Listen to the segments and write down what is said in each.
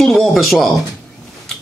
Tudo bom, pessoal?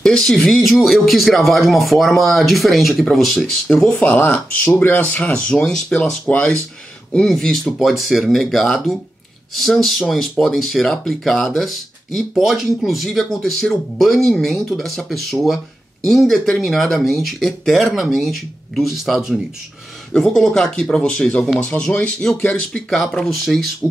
Esse vídeo eu quis gravar de uma forma diferente aqui para vocês. Eu vou falar sobre as razões pelas quais um visto pode ser negado, sanções podem ser aplicadas e pode inclusive acontecer o banimento dessa pessoa indeterminadamente, eternamente dos Estados Unidos. Eu vou colocar aqui para vocês algumas razões e eu quero explicar para vocês o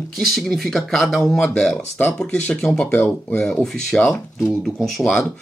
que significa cada uma delas, tá? Porque esse aqui é um papel é, oficial do, do consulado.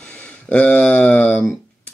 É,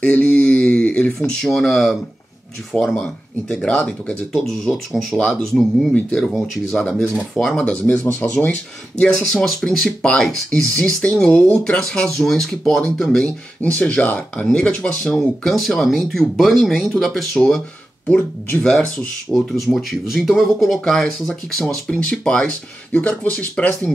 ele, ele funciona de forma integrada, então quer dizer, todos os outros consulados no mundo inteiro vão utilizar da mesma forma, das mesmas razões, e essas são as principais. Existem outras razões que podem também ensejar a negativação, o cancelamento e o banimento da pessoa por diversos outros motivos. Então eu vou colocar essas aqui que são as principais e eu quero que vocês prestem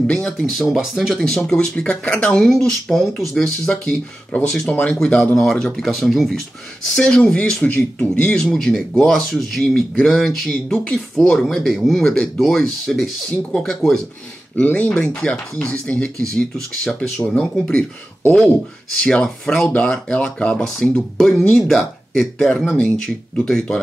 bem atenção, bastante atenção, porque eu vou explicar cada um dos pontos desses aqui para vocês tomarem cuidado na hora de aplicação de um visto. Seja um visto de turismo, de negócios, de imigrante, do que for, um EB1, EB2, EB5, qualquer coisa. Lembrem que aqui existem requisitos que se a pessoa não cumprir ou se ela fraudar, ela acaba sendo banida eternamente do território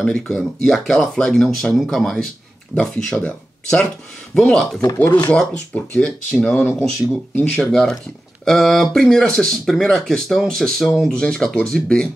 americano. E aquela flag não sai nunca mais da ficha dela, certo? Vamos lá, eu vou pôr os óculos porque senão eu não consigo enxergar aqui. Uh, primeira, primeira questão, seção 214b.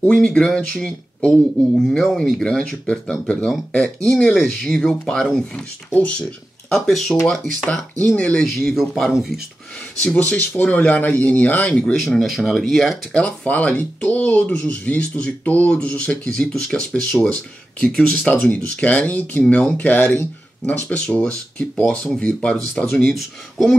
O imigrante ou o não imigrante, perdão, perdão, é inelegível para um visto. Ou seja, a pessoa está inelegível para um visto. Se vocês forem olhar na INA, Immigration and Nationality Act, ela fala ali todos os vistos e todos os requisitos que as pessoas, que, que os Estados Unidos querem e que não querem nas pessoas que possam vir para os Estados Unidos como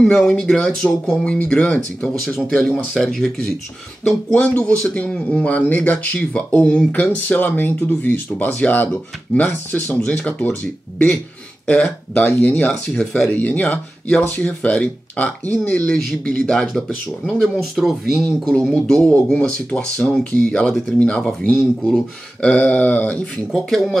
não imigrantes ou como imigrantes. Então vocês vão ter ali uma série de requisitos. Então, quando você tem um, uma negativa ou um cancelamento do visto baseado na seção 214B, é da INA, se refere à INA, e ela se refere à inelegibilidade da pessoa. Não demonstrou vínculo, mudou alguma situação que ela determinava vínculo, uh, enfim, qualquer uma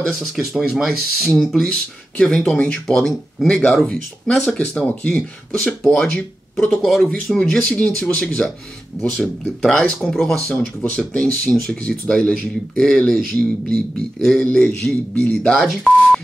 dessas questões mais simples que eventualmente podem negar o visto. Nessa questão aqui, você pode protocolar o visto no dia seguinte, se você quiser. Você traz comprovação de que você tem sim os requisitos da elegibilidade,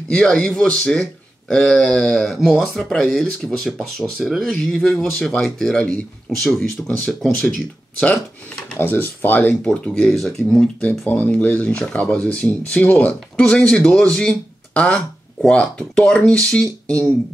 e aí você é, mostra para eles que você passou a ser elegível e você vai ter ali o seu visto concedido, certo? Às vezes falha em português aqui, muito tempo falando inglês, a gente acaba às vezes assim, se enrolando. 212 a 4. Torne-se em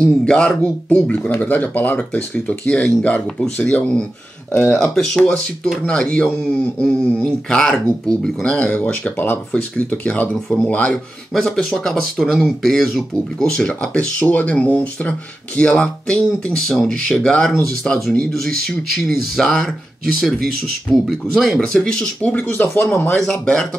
engargo público. Na verdade, a palavra que está escrito aqui é engargo público, seria um. É, a pessoa se tornaria um, um encargo público, né? Eu acho que a palavra foi escrito aqui errado no formulário, mas a pessoa acaba se tornando um peso público. Ou seja, a pessoa demonstra que ela tem intenção de chegar nos Estados Unidos e se utilizar de serviços públicos. Lembra, serviços públicos da forma mais aberta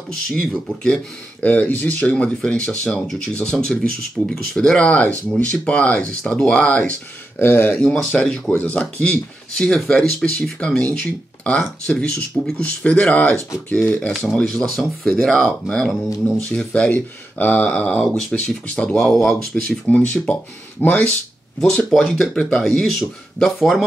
possível, porque é, existe aí uma diferenciação de utilização de serviços públicos federais, municipais, estaduais é, e uma série de coisas. Aqui se refere especificamente a serviços públicos federais, porque essa é uma legislação federal, né? ela não, não se refere a, a algo específico estadual ou algo específico municipal. Mas você pode interpretar isso da forma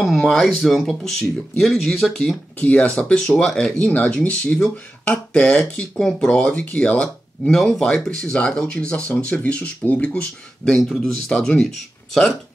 mais ampla possível. E ele diz aqui que essa pessoa é inadmissível até que comprove que ela não vai precisar da utilização de serviços públicos dentro dos Estados Unidos, certo?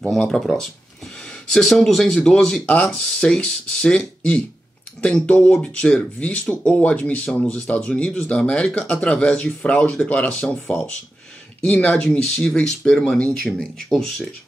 Vamos lá para a próxima. Seção 212 A6CI. Tentou obter visto ou admissão nos Estados Unidos da América através de fraude de declaração falsa. Inadmissíveis permanentemente. Ou seja,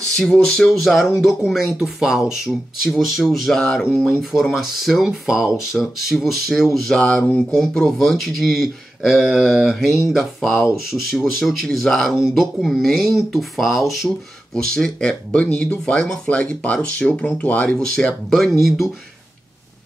se você usar um documento falso, se você usar uma informação falsa, se você usar um comprovante de é, renda falso, se você utilizar um documento falso, você é banido, vai uma flag para o seu prontuário e você é banido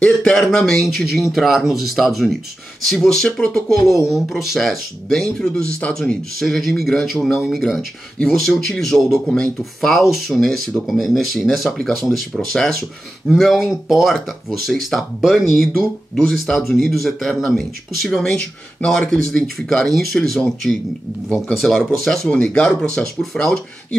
eternamente de entrar nos Estados Unidos. Se você protocolou um processo dentro dos Estados Unidos, seja de imigrante ou não imigrante, e você utilizou o documento falso nesse documento, nesse, nessa aplicação desse processo, não importa, você está banido dos Estados Unidos eternamente. Possivelmente, na hora que eles identificarem isso, eles vão te vão cancelar o processo, vão negar o processo por fraude e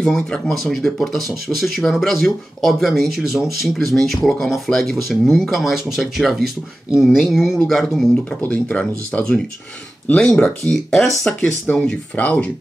vão entrar com uma ação de deportação. Se você estiver no Brasil, obviamente eles vão simplesmente colocar uma flag e você nunca mais consegue consegue tirar visto em nenhum lugar do mundo para poder entrar nos Estados Unidos. Lembra que essa questão de fraude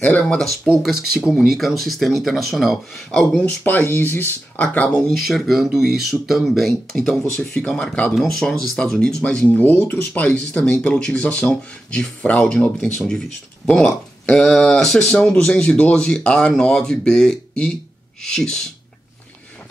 ela é uma das poucas que se comunica no sistema internacional. Alguns países acabam enxergando isso também. Então você fica marcado não só nos Estados Unidos, mas em outros países também pela utilização de fraude na obtenção de visto. Vamos lá. Uh, seção 212 A9B e X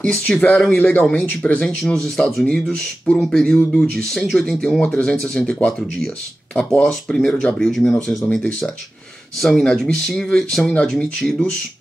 estiveram ilegalmente presentes nos Estados Unidos por um período de 181 a 364 dias, após 1 de abril de 1997. São inadmissíveis, são inadmitidos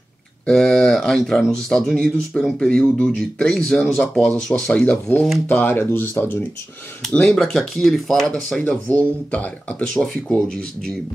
é, a entrar nos Estados Unidos por um período de três anos após a sua saída voluntária dos Estados Unidos. Lembra que aqui ele fala da saída voluntária. A pessoa ficou de, de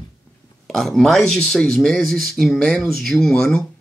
mais de seis meses e menos de um ano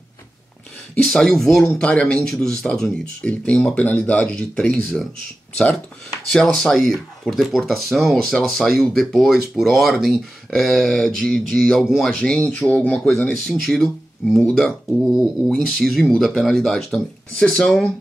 e saiu voluntariamente dos Estados Unidos. Ele tem uma penalidade de três anos, certo? Se ela sair por deportação ou se ela saiu depois por ordem é, de, de algum agente ou alguma coisa nesse sentido, muda o, o inciso e muda a penalidade também. Seção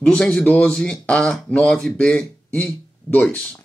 212 A 9B e 2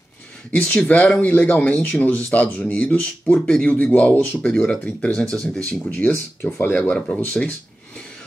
estiveram ilegalmente nos Estados Unidos por período igual ou superior a 365 dias, que eu falei agora para vocês,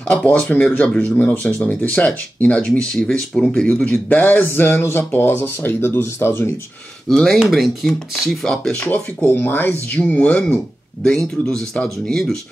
após 1 de abril de 1997, inadmissíveis por um período de 10 anos após a saída dos Estados Unidos. Lembrem que se a pessoa ficou mais de um ano dentro dos Estados Unidos,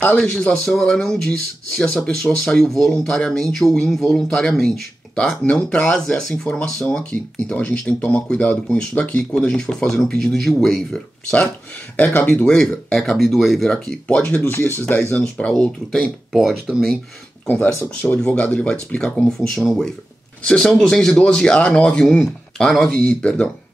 a legislação ela não diz se essa pessoa saiu voluntariamente ou involuntariamente tá? Não traz essa informação aqui. Então a gente tem que tomar cuidado com isso daqui quando a gente for fazer um pedido de waiver, certo? É cabido waiver? É cabido waiver aqui. Pode reduzir esses 10 anos para outro tempo? Pode também. Conversa com o seu advogado, ele vai te explicar como funciona o waiver. Seção 212A91, A9I, perdão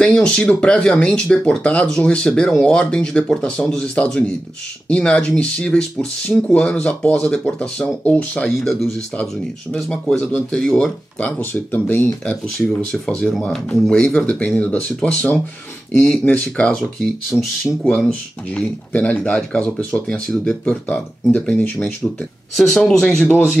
tenham sido previamente deportados ou receberam ordem de deportação dos Estados Unidos, inadmissíveis por cinco anos após a deportação ou saída dos Estados Unidos. Mesma coisa do anterior, tá? Você também é possível você fazer uma, um waiver dependendo da situação e nesse caso aqui são cinco anos de penalidade caso a pessoa tenha sido deportada, independentemente do tempo. Seção 212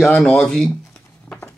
A9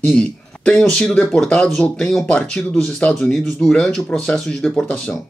e tenham sido deportados ou tenham partido dos Estados Unidos durante o processo de deportação,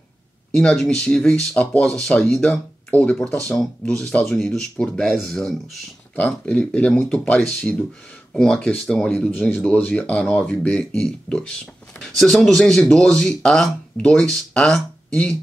inadmissíveis após a saída ou deportação dos Estados Unidos por 10 anos. Tá? Ele, ele é muito parecido com a questão ali do 212 A9B e 2. Seção 212 A2 A e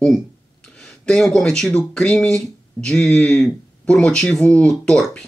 1. Tenham cometido crime de por motivo torpe,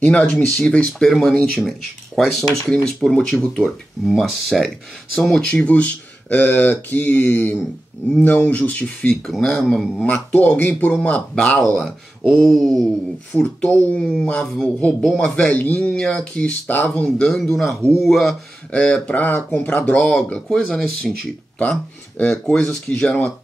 inadmissíveis permanentemente. Quais são os crimes por motivo torpe? Uma série. São motivos uh, que não justificam, né? Matou alguém por uma bala ou furtou uma, roubou uma velhinha que estava andando na rua é, para comprar droga, coisa nesse sentido, tá? É, coisas que geram a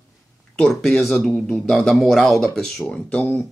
torpeza do, do da, da moral da pessoa. Então,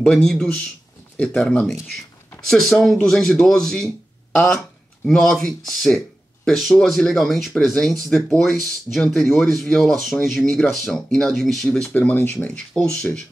banidos eternamente. Seção 212 a9C. Pessoas ilegalmente presentes depois de anteriores violações de migração, inadmissíveis permanentemente. Ou seja,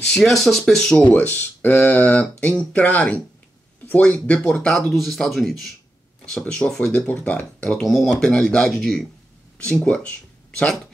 se essas pessoas é, entrarem, foi deportado dos Estados Unidos, essa pessoa foi deportada, ela tomou uma penalidade de cinco anos, certo?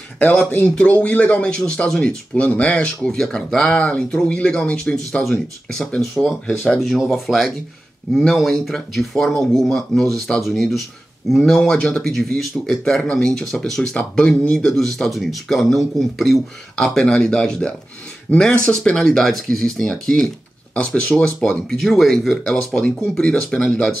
Ela entrou ilegalmente nos Estados Unidos, pulando México, via Canadá, ela entrou ilegalmente dentro dos Estados Unidos. Essa pessoa recebe de novo a flag não entra de forma alguma nos Estados Unidos. Não adianta pedir visto, eternamente essa pessoa está banida dos Estados Unidos, porque ela não cumpriu a penalidade dela. Nessas penalidades que existem aqui, as pessoas podem pedir waiver, elas podem cumprir as penalidades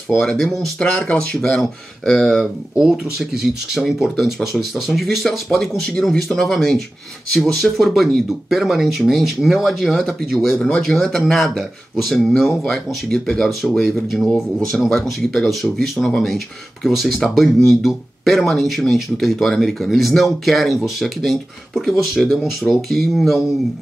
fora, demonstrar que elas tiveram é, outros requisitos que são importantes para a solicitação de visto, elas podem conseguir um visto novamente. Se você for banido permanentemente, não adianta pedir waiver, não adianta nada. Você não vai conseguir pegar o seu waiver de novo, você não vai conseguir pegar o seu visto novamente, porque você está banido permanentemente do território americano. Eles não querem você aqui dentro porque você demonstrou que não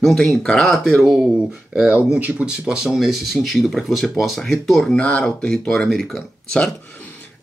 não tem caráter ou é, algum tipo de situação nesse sentido para que você possa retornar ao território americano, certo?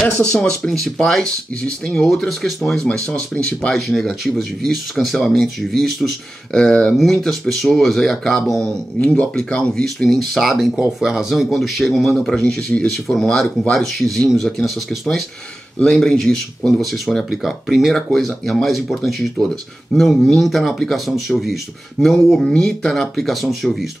Essas são as principais, existem outras questões, mas são as principais de negativas de vistos, cancelamentos de vistos. É, muitas pessoas aí acabam indo aplicar um visto e nem sabem qual foi a razão, e quando chegam, mandam para a gente esse, esse formulário com vários xizinhos aqui nessas questões. Lembrem disso quando vocês forem aplicar. Primeira coisa e a mais importante de todas: não minta na aplicação do seu visto. Não omita na aplicação do seu visto.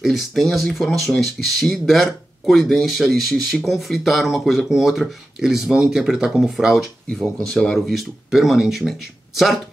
Eles têm as informações e se der colidência e se, se conflitar uma coisa com outra, eles vão interpretar como fraude e vão cancelar o visto permanentemente. Certo?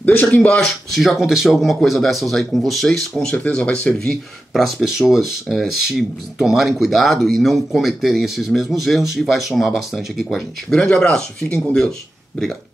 Deixa aqui embaixo se já aconteceu alguma coisa dessas aí com vocês. Com certeza vai servir para as pessoas é, se tomarem cuidado e não cometerem esses mesmos erros e vai somar bastante aqui com a gente. Grande abraço, fiquem com Deus. Obrigado.